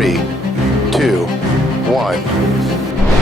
three, two, one.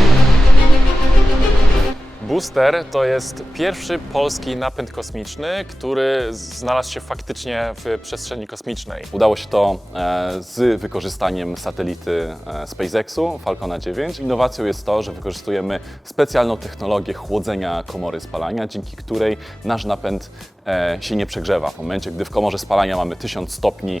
Booster to jest pierwszy polski napęd kosmiczny, który znalazł się faktycznie w przestrzeni kosmicznej. Udało się to e, z wykorzystaniem satelity e, SpaceXu Falcona 9. Innowacją jest to, że wykorzystujemy specjalną technologię chłodzenia komory spalania, dzięki której nasz napęd e, się nie przegrzewa. W momencie, gdy w komorze spalania mamy 1000 stopni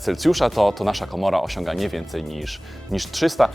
Celsjusza, to, to nasza komora osiąga nie więcej niż, niż 300.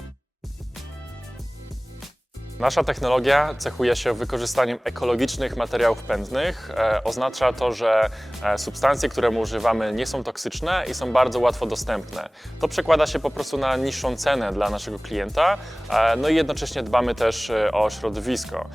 Nasza technologia cechuje się wykorzystaniem ekologicznych materiałów pędnych. E, oznacza to, że e, substancje, które my używamy, nie są toksyczne i są bardzo łatwo dostępne. To przekłada się po prostu na niższą cenę dla naszego klienta, e, no i jednocześnie dbamy też o środowisko.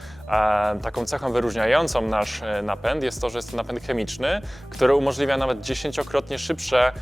Taką cechą wyróżniającą nasz napęd jest to, że jest to napęd chemiczny, który umożliwia nawet dziesięciokrotnie szybsze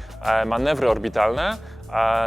manewry orbitalne,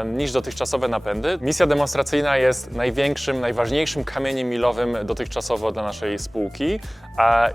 niż dotychczasowe napędy. Misja demonstracyjna jest największym, najważniejszym kamieniem milowym dotychczasowo dla naszej spółki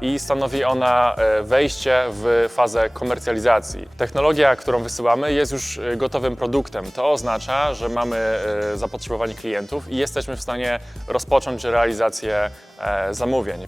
i stanowi ona e, wejście w fazę komercjalizacji. Technologia, którą wysyłamy, jest już e, gotowym produktem. To oznacza, że mamy e, zapotrzebowanie klientów i jesteśmy w stanie rozpocząć realizację zamówień.